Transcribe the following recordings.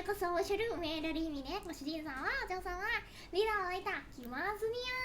ようこそおしゃるメールリーミねご主人様お嬢様リラーいたきますにゃ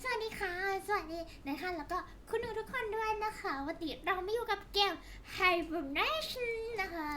สวัสดีค่ะ สวัสดีนะคะแล้วก็คุณทุกคนด้วยนะคะวันนี้เราไม่อยู่กับเกม Hibernation นะคะ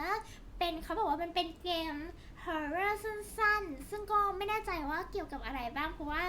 เป็นเขาบอกว่ามันเป็นเกม Horror สั้นๆ ซึ่งก็ไม่แน่ใจว่าเกี่ยวกับอะไรบ้างเพราะว่า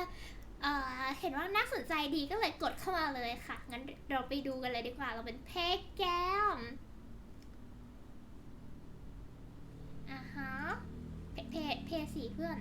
เห็นว่าน่าสนใจดีก็เลยกดเข้ามาเลยค่ะ งั้นเราไปดูกันเลยดีกว่า เราเป็นเพกแก้ม อ่าฮะเพเพเพสีเพื่อน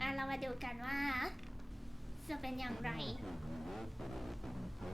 อะเรามาดูกันว่า จะเป็นอย่างไร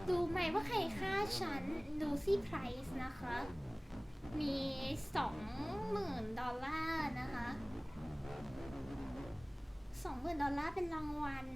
ดูไหมว่าใครฆ่าฉัน ดูซี่ไพรส์นะคะ มีสองหมื่นดอลลาร์นะคะสองหมื่นดอลลาร์เป็นรางวัล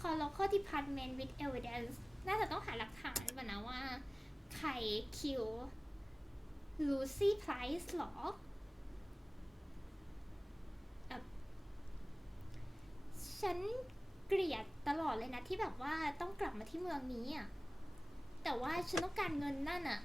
Call local department with evidence น่าจะต้องหาหลักฐานก่อนนะว่า ใครคิว ลูซี่ไพรส์หรอ ฉันเกลียดตลอดเลยนะที่แบบว่าต้องกลับมาที่เมืองนี้อะ แต่ว่าฉันต้องการเงินนั่นอะ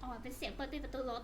อ๋อ เป็นเสียงเปิดปิดประตูรถ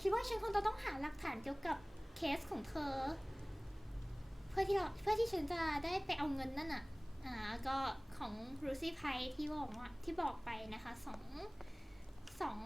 คิดว่าฉันคงจะต้องหาหลักฐานเกี่ยวกับเคสของเธอ เพื่อที่เราเพื่อที่ฉันจะได้ไปเอาเงินนั่นอะ อ่าก็ของรูซี่ไพที่บอกว่าที่บอกไปนะคะสองสอง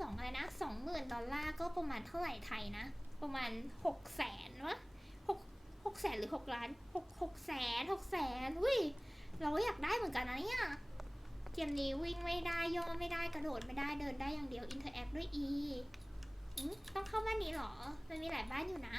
สองอะไรนะสองหมื่นดอลลาร์ก็ประมาณเท่าไหร่ไทยนะ ประมาณหกแสนวะหกหกแสนหรือหกล้านหกหกแสนหกแสนอุ้ยเราก็อยากได้เหมือนกันนะเนี่ยเกมนี้วิ่งไม่ได้ย่อไม่ได้กระโดดไม่ได้เดินได้อย่างเดียวอินเทอร์แอคด้วย E อืมต้องเข้าบ้านนี้เหรอ มันมีหลายบ้านอยู่นะ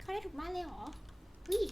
เข้าได้ถูกบ้านเลยเหรออุ้ย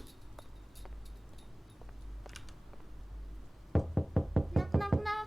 น็อกน็อกน็อก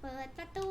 เปิ ดประตู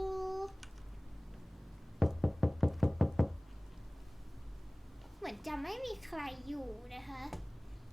เหมือนจะไม่มีใครอยู่นะคะ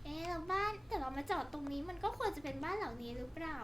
เอ๊ะเราบ้านแต่เรามาจอดตรงนี้มันก็ควรจะเป็นบ้านหลังนี้หรือเปล่า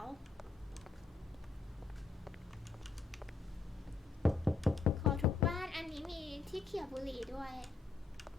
ขอทุกบ้านอันนี้มีที่เขี่ยบุหรี่ด้วย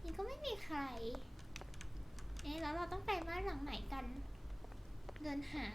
นี่ก็ไม่มีใคร เอ๊ะแล้วเราต้องไปบ้านหลังไหนกัน เดินหา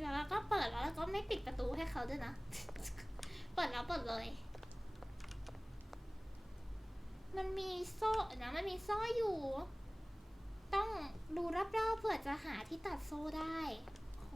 แล้วเราก็เปิดแล้วเราก็ไม่ปิดประตู ให้เขาด้วยนะ เปิดแล้วเปิดเลย มันมีโซ่นะ มันมีโซ่อยู่ ต้องดูรอบๆเผื่อจะหาที่ตัดโซ่ได้โอ้โห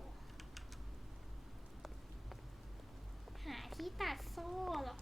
หาที่ตัดโซ่เหรอ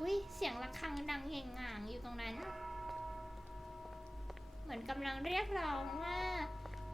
อุ้ยเสียงะระฆังดังเงงง่างอยู่ตรงนั้น เหมือนกำลังเรียกร้องว่า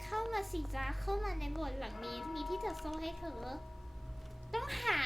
เข้ามาสิจ้าเข้ามาในโบสถ์หลังนี้มีที่ตัดโซ่ให้เธอ ต้องหา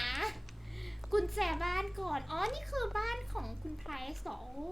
กุญแจบ้านก่อน อ๋อ นี่คือบ้านของคุณไพรส์อโอ้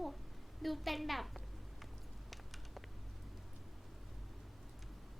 ดูเป็นแบบ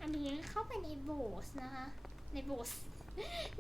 อันนี้เข้าไปในโบสถ์นะคะ ในโบสถ์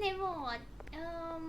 ในโบสถ์เอ่ม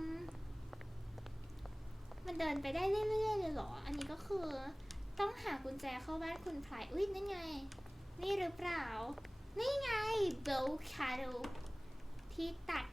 มันเดินไปได้เรื่อยๆเลยเหรอ อันนี้ก็คือ ต้องหากุญแจเข้าบ้านคุณไพรอุ้ยนั่นไง นี่หรือเปล่า นี่ไงเบลคาโดที่ตัด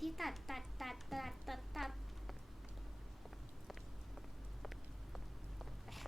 ที่ตัดตัดตัดตัดตัดตัด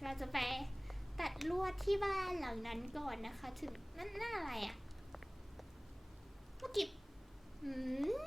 เราจะไปตัดลวดที่บ้านหลังนั้นก่อนนะคะ ถึงนั่นนั่นอะไรอะ่ะเมื่อกี้หืม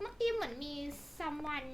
เมื่อกี้เหมือนมีซัมวัน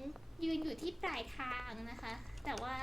ยืนอยู่ที่ปลายทางนะคะ แต่ว่า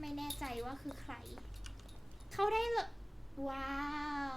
ไม่แน่ใจว่าคือใคร เข้าได้เลย ว้า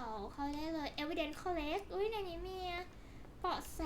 ว เข้าได้เลย evidence collect อุ้ยในนี้มี เบาะแส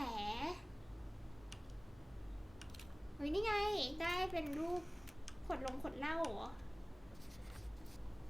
อุ้ยนี่ไง ได้เป็นรูปขวดลงขวดเหล้าเหรอ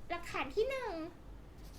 หลักฐานที่หนึ่ง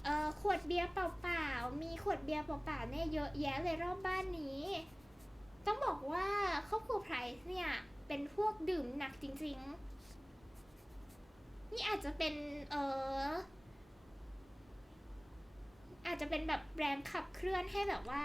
เอ่อขวดเบียร์เปล่าๆ มีขวดเบียร์เปล่าๆเนี่ยเยอะแยะเลยรอบบ้านนี้ ต้องบอกว่าครอบครัวไพรส์เนี่ย เป็นพวกดื่มหนักจริงๆ นี่อาจจะเป็นเอ่ออาจจะเป็นแบบแรงขับเคลื่อนให้แบบว่า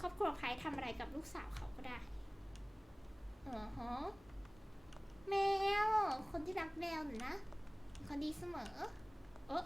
ครอบครัวไพรส์ทำอะไรกับลูกสาวเขาก็ได้อ๋อฮะแมว คนที่รักแมวน่ะนะเป็นคนดีเสมอเออ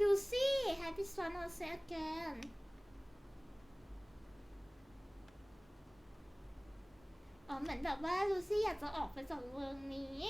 ดูสิ Happy Swan on Say Again อ๋อเหมือนแบบว่าลูซี่อยากจะออกไปจากเมืองนี้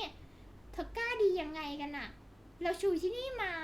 เธอกล้าดียังไงกันอะเราชูที่นี่มา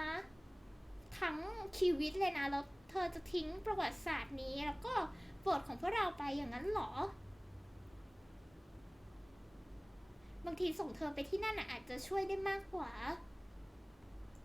ทั้งชีวิตเลยนะ แล้วเธอจะทิ้งประวัติศาสตร์นี้แล้วก็ โบทของพวกเราไปอย่างนั้นเหรอ บางทีส่งเธอไปที่นั่นน่ะอาจจะช่วยได้มากกว่า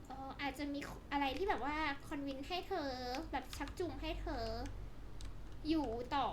เอออาจจะมีอะไรที่แบบว่าคอนวินให้เธอแบบชักจูงให้เธอ อยู่ต่อ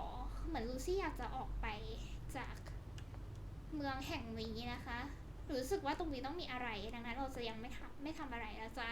เหมือนลูซี่อยากจะออกไปจากเมืองแห่งนี้นะคะ รู้สึกว่าตรงนี้ต้องมีอะไรดังนั้นเราจะยังไม่ทำไม่ทำอะไรแล้วจ้ะ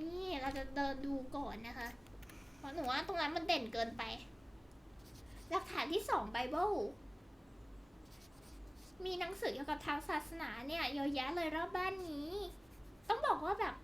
นี่เราจะเดินดูก่อนนะคะ เพราะหนูว่าตรงนั้นมันเด่นเกินไป หลักฐานที่สองไบเบิลมีหนังสือเกี่ยวกับทางศาสนาเนี่ยเยอะแยะเลยรอบบ้านนี้ ต้องบอกว่าแบบ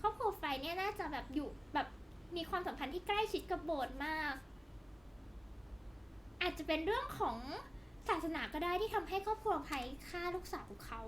ครอบครัวไฟเนี่ยน่าจะแบบอยู่แบบมีความสัมพันธ์ที่ใกล้ชิดกับโบสถ์มาก อาจจะเป็นเรื่องของศาสนาก็ได้ที่ทำให้ครอบครัวไฟฆ่าลูกสาวของเขา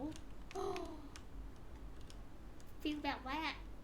ฟีลแบบว่า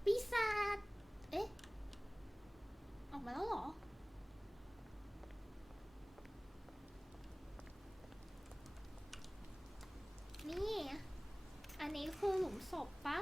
ปีศาจเอ๊ะ ออกมาแล้วเหรอ นี่ อันนี้คือหลุมศพปะ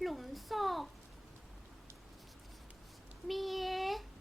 หลุมศพ มี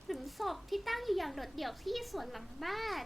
หลุมศพที่ตั้งอยู่อย่างโดดเดี่ยวที่สวนหลังบ้าน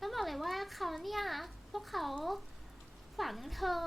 ต้องบอกเลยว่าเขาเนี่ย พวกเขาฝังเธอ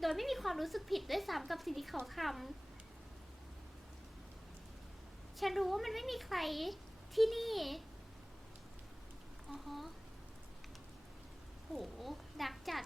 โดยไม่มีความรู้สึกผิดด้วยซ้ำกับสิ่งที่เขาทำฉันรู้ว่ามันไม่มีใครที่นี่อ๋อ โห ดักจัด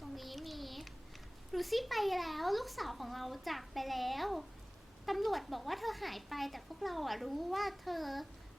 ตรงนี้มีลูซี่ไปแล้วลูกสาวของเราจากไปแล้ว ตำรวจบอกว่าเธอหายไปแต่พวกเราอะรู้ว่าเธอ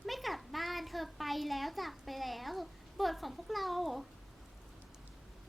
ไม่กลับบ้านเธอไปแล้วจากไปแล้วบทของพวกเรา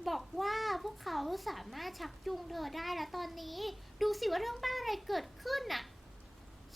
บอกว่าพวกเขาสามารถชักจูงเธอได้แล้วตอนนี้ ดูสิว่าเรื่องบ้าอะไรเกิดขึ้นน่ะ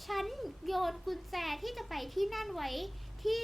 ฉันโยนกุญแจที่จะไปที่นั่นไว้ที่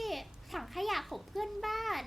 ถังขยะของเพื่อนบ้าน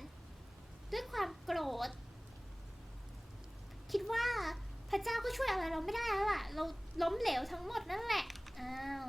ด้วยความโกรธ คิดว่าพระเจ้าก็ช่วยอะไรเราไม่ได้แล้วล่ะ เราล้มเหลวทั้งหมดนั่นแหละ อ้าว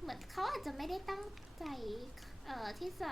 เหมือนเขาอาจจะไม่ได้ตั้งใจ เอ่อ ที่จะ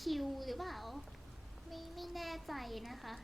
คิวหรือเปล่า ไม่ไม่แน่ใจนะคะ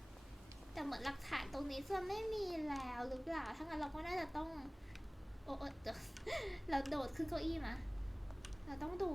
แต่เหมือนหลักฐานตรงนี้จะไม่มีแล้วหรือเปล่า ถ้างั้นเราก็น่าจะต้อง โอ้โอ้เดี๋ยวเราโดดขึ้นเก้าอี้มา เราต้องดู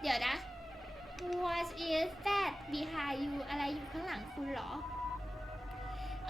เดี๋ยวนะ What is that behind you อะไรอยู่ข้างหลังคุณหรอ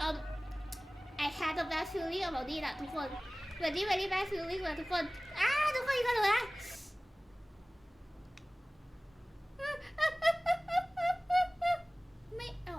um I had a bad feeling about it อะทุกคน very very bad feeling เลยทุกคน อ้าทุกคนก็เลยนะ ไม่เอา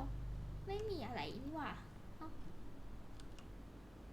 ไม่มีอะไรนี่หว่า เอา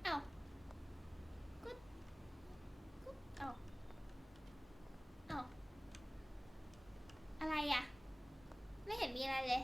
เอาก็ก็เอาเอาอะไรอะ ไม่เห็นมีอะไรเลย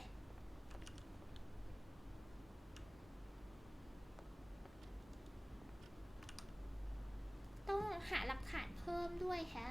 ต้องหาหลักฐานเพิ่มด้วย แฮะ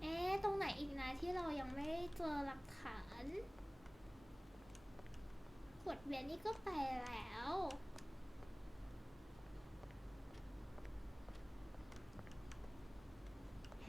เอ๊ะ ตรงไหนอีกนะที่เรายังไม่ได้เจอหลักฐาน ขวดเบียร์นี่ก็ไปแล้วแฮ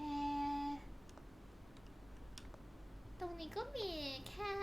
ตรงนี้ก็มีแค่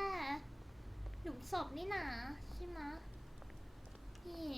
หลุมศพนี่นะใช่ไหมะนี่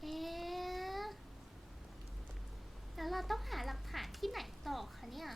เอ๊ะ แล้วเราต้องหาหลักฐานที่ไหนต่อคะเนี่ย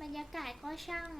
บรร ยากาศก็ช่าง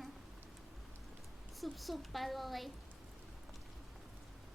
สุบๆไปเลย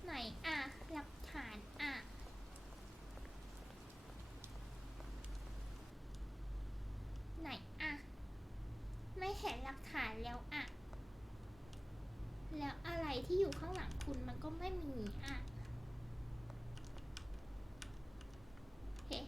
ไหนอะ หลักฐานอะไหนอะ ไม่เห็นหลักฐานแล้วอะ แล้วอะไรที่อยู่ข้างหลังคุณมันก็ไม่มีอะ เฮ้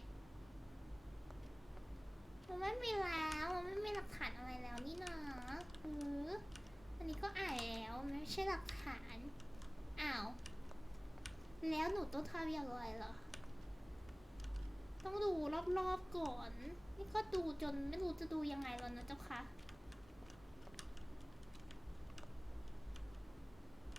มันไม่มีแล้ว มันไม่มีหลักฐานอะไรแล้วนี่นะเอออันนี้ก็อ่านแล้วมันไม่ใช่หลักฐาน อ้าว แล้วหนู ต้องทำอย่างไรเหรอต้องดูรอบๆก่อน นี่ก็ดูจนไม่รู้จะดูยังไงแล้วนะเจ้าคะ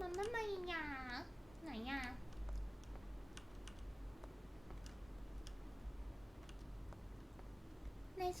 มันไม่มาหยาไหนอะ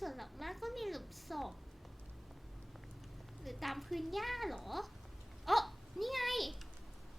ส่วนหลังบ้านก็มีหลุมศพหรือตามพื้นหญ้าเหรอ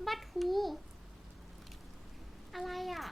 บัตทูอะไรอะ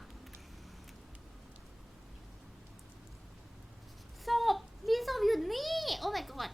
ศพมีศพอยู่นี่ โอ้ my god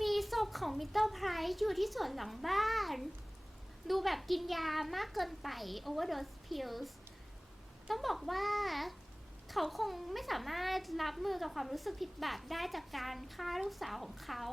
มีศพของมิสเตอร์ไพรส์อยู่ที่สวนหลังบ้าน ดูแบบกินยามากเกินไป overdose pills ต้องบอกว่าเขาคงไม่สามารถรับมือกับความรู้สึกผิดบาปได้จากการฆ่าลูกสาวของเขา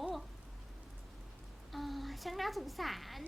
อ่าช่างน่าสงสาร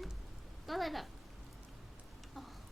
ก็เลยแบบ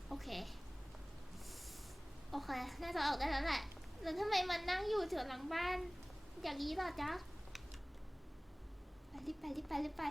โอเค โอเค น่าจะออกได้แล้วแหละ แล้วทำไมมันนั่งอยู่เถื่อหลังบ้าน อย่างนี้ล่ะจ๊ะ ไปรีบไปรีบไปรีบไป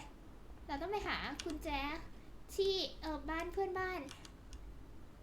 เราต้องไปหากุญแจที่เออบ้านเพื่อนบ้าน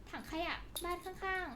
ถังขยะบ้านข้าง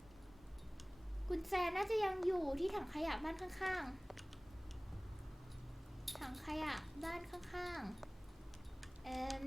ๆ กุญแจน่าจะยังอยู่ที่ถังขยะบ้านข้างๆ ถังขยะบ้านข้างๆ เอ่ม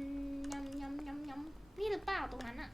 ยำยำยำยำนี่ห รือเปล่าตรงนั้นอะ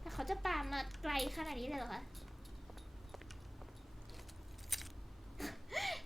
แต่เขาจะปามาไกลขนาดนี้เลยเหรอคะ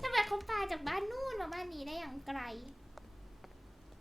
ทำไมเขาปาจากบ้านนู่นมาบ้านนี้ได้อย่างไกล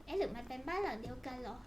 เอ๊ะหรือมันเป็นบ้านหลังเดียวกันเหรอ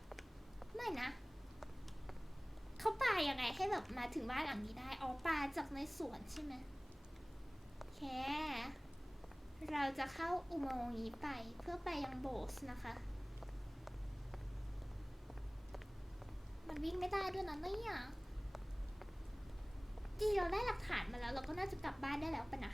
ไม่นะ เขาปายังไงให้แบบมาถึงบ้านหลังนี้ได้อ๋อปาจากในสวนใช่ไหมโอเคเราจะเข้าอุโมงค์นี้ไปเพื่อไปยังโบสถ์นะคะ มันวิ่งไม่ได้ด้วยนะเนี่ยจริงๆเราได้หลักฐานมาแล้ว เราก็น่าจะกลับบ้านได้แล้วปะนะ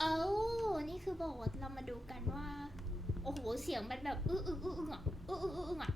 เอ้านี่คือโบสเรามาดูกันว่า โอ้โห เสียงมันแบบอื้ออื้ออื้ออื้ออะอื้ออื้ออื้ออื้ออะ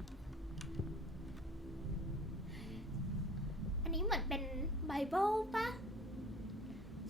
อันนี้เหมือนเป็นไบเบิลปะ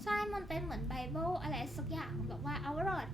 ใช่ มันเป็นเหมือนไบเบิลอะไรสักอย่างแบบว่าเอารอด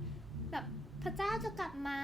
แบบพระเจ้าจะกลับมา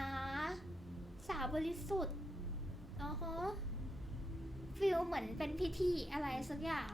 สาวบริสุทธิ์ อ๋อฮะฟิลเหมือนเป็นพิธีอะไรสักอย่าง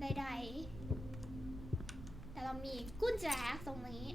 ใดๆ แต่เรามีกุญแจตรงนี้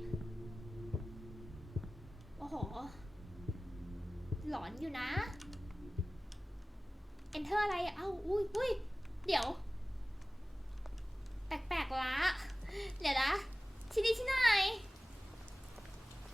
โอ้โห หลอนอยู่นะ enter อะไรเอ้าอุ้ยอุ้ยเดี๋ยว แปลกๆละเดี๋ยวนะที่นี่ที่ไหน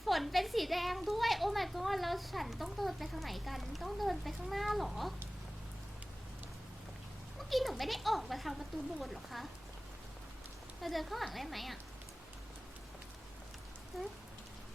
ฝนเป็นสีแดงด้วย โอ้ my god แล้วฉันต้องเดินไปทางไหนกัน ต้องเดินไปข้างหน้าเหรอ เมื่อกี้หนูไม่ได้ออกมาทางประตูโบสถ์หรอคะเราเดินข้างหลังได้ไหมอะ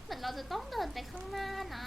เหมือนเราจะต้องเดินไปข้างหน้านะ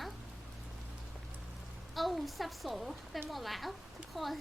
โอ้สับสนไปหมดแล้วทุกคน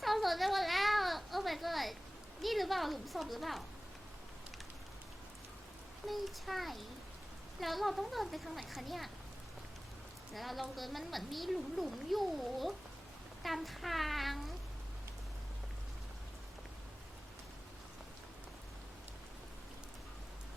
สับสนไปหมดแล้วโอ้ my god นี่หรือเปล่าหลุมศพหรือเปล่า ไม่ใช่ แล้วเราต้องเดินไปทางไหนคะเนี่ยเดี๋ยวเราลองเดินมันเหมือนมีหลุมหลุมๆอยู่ ตามทาง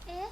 เอ๊ะ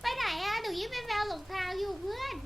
ไปไหนอะหนูยิ่งเป็นแมวหลงทางอยู่เพื่อน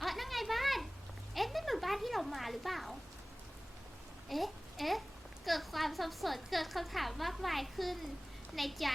อ๋อนั่นไงบ้าน เอ๊ะนั่นหมู่บ้านที่เรามาหรือเปล่า เอ๊ะ เอ๊ะ เกิดความสับสนเกิดคำถามมากมายขึ้นในใจ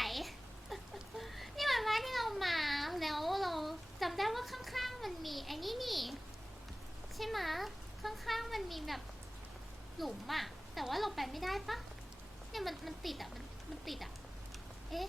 นี่มันบ้าที่เรามาแล้วเราจำได้ว่าข้างๆมันมีไอ้นี่นี่ ใช่ไหมข้างๆมันมีแบบหลุมอะแต่ว่าเราไปไม่ได้ปะเนี่ยมันมันติดอะมันมันติดอะเอ๊ะ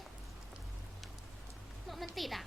มันมันติดอะ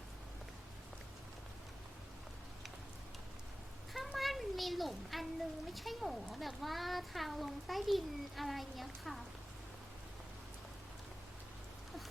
ข้างบ้านมันมีหลุมอันนึงไม่ใช่หมูแบบว่าทางลงใต้ดินอะไรเงี้ยค่ะ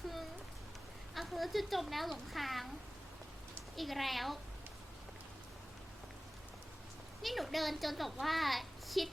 อืออะคือจุดจบแล้วหลงทาง อีกแล้ว นี่หนูเดินจนแบบว่าชิด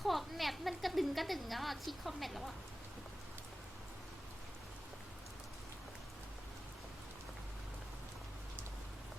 ขอบแมปมันกระดึงกระดึงแล้วอะชิดขอบแมปแล้วอะ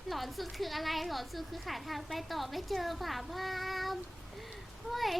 หลอนสุดคืออะไรหลอนสุดคือขาทางไปต่อไม่เจอผาพามเฮ้ย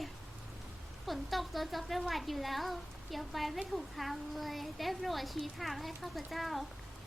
ฝนตกจนจะไปหวัดอยู่แล้ว ยังไปไม่ถูกทางเลย ได้โปรดชี้ทางให้ข้าพเจ้า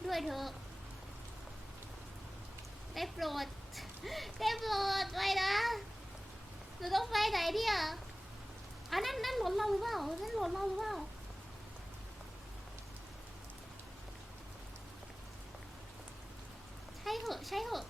ด้วยเถอะได้โปรด ได้โปรดไว้นะหนูต้องไปไหนเนี่ยอะนั่นนั่นรถเราหรือเปล่านั่นรถเราหรือเปล่าใช่เหอะใช่เหอะ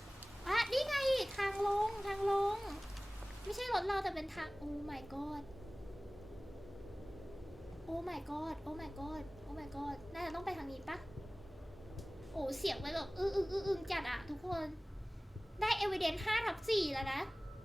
อะนี่ไงทางลงทางลง ไม่ใช่หรถเราแต่เป็นทางโอ้ my god โอ้ my god โอ้ my god โอ้ my god น่าจะต้องไปทางนี้ปะโอ้เสียงไปแบบอึ้งอึ้งอึ้งอึงจัดอะทุกคน ได้ evidence 5ทับ4แล้วนะ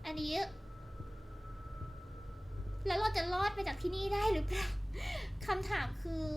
อันนี้ แล้วเราจะรอดไปจากที่นี่ได้หรือเปล่าคำถามคือ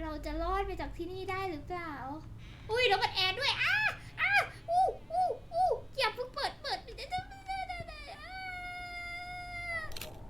เราจะรอดไปจากที่นี่ได้หรือเปล่า อุ้ยแล้วมันแอร์ด้วยอ้าอ้าอู้อู้อู้อย่าเพิ่งเปิด เปิด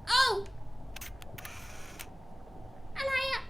เอ้าอะไรอะ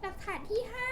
หลักฐานที่ห้า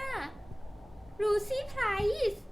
รูซี่ไพรส์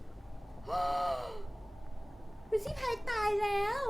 รูซี่ไพรส์ตายแล้ว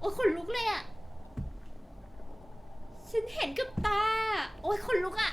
โอ้ยขนลุกเลยอะ ฉันเห็นกับตา โอ้ยขนลุกอะ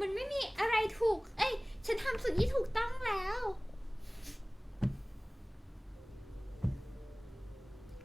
มันไม่มีอะไรถูก เอ้ย ฉันทำสิ่งที่ถูกต้องแล้ว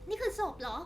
นี่คือศพเหรอ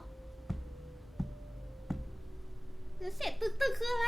แล้วเสียงตึกตึกคืออะไร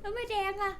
แล้วไม่แดงอะ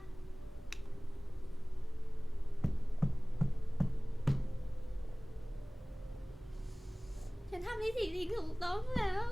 ฉันทำใน สิ่งที่ถูกต้องแล้ว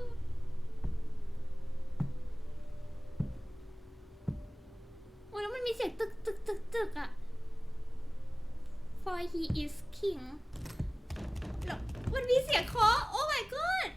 โอ้แล้วมันมีเสียงตึกตึกตึกตึกอะ for he is king แล้วมันมีเสียงเคาะโอ้ my god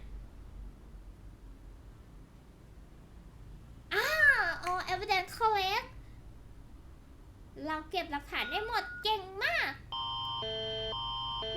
อ่า all evidence correct เราเก็บหลักฐานได้หมดเก่งมาก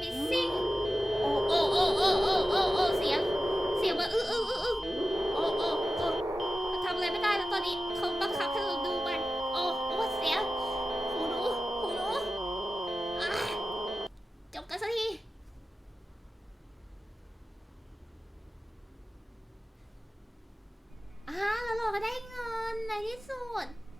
missing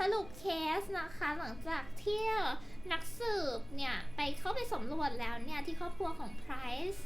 สรุปเคสนะคะ หลังจากที่นักสืบเนี่ยไปเข้าไปสำรวจแล้วเนี่ยที่ครอบครัวของไพรส์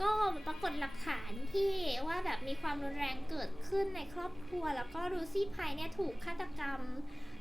ก็ปรากฏหลักฐานที่ว่าแบบมีความรุนแรงเกิดขึ้นในครอบครัว แล้วก็รูซี่ไพรเนี่ยถูกฆาตกรรม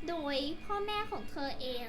โดยพ่อแม่ของเธอเอง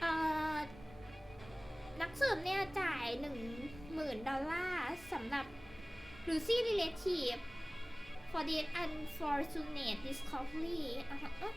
เอ่อนักสืบเนี่ยจ่ายหนึ่งหมื่นดอลลาร์สำหรับ Lucy Relative for the unfortunate discovery อ่ะฮะเอ๊ะ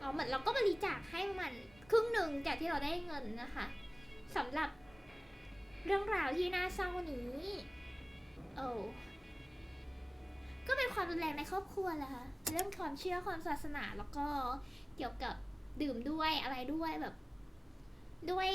อ๋อเหมือนเราก็บริจาคให้มันครึ่งหนึ่งจากที่เราได้เงินนะคะสำหรับเรื่องราวที่น่าเศร้านี้โอ้ก็เป็นความรุนแรงในครอบครัวแหละค่ะเรื่องความเชื่อความศาสนาแล้วก็เกี่ยวกับดื่มด้วยอะไรด้วยแบบ ด้วย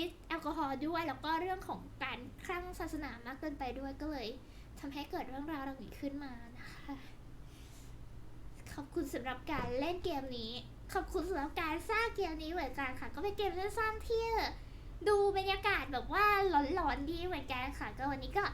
ฤทธิ์แอลกอฮอล์ด้วย แล้วก็เรื่องของการคลั่งศาสนามากเกินไปด้วยก็เลยทำให้เกิดเรื่องราวเหล่านี้ขึ้นมานะคะขอบคุณสำหรับการเล่นเกมนี้ ขอบคุณสำหรับการสร้างเกมนี้เหมือนกันค่ะ ก็เป็นเกมสั้นๆที่ ดูบรรยากาศแบบว่าหลอนๆดีเหมือนกันค่ะ ก็วันนี้ก็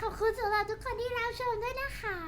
ขอบคุณสำหรับทุกคนที่รับชมด้วยนะคะ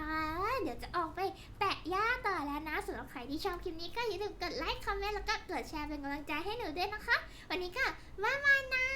เดี๋ยวจะออกไปแปะย่าต่อแล้วนะสำหรับใครที่ชอบคลิปนี้ก็อย่าลืมกดไลค์คอมเมนต์แล้วก็กดแชร์เป็นกำลังใจให้หนูด้วยนะคะ วันนี้ก็บ๊ายบายนะ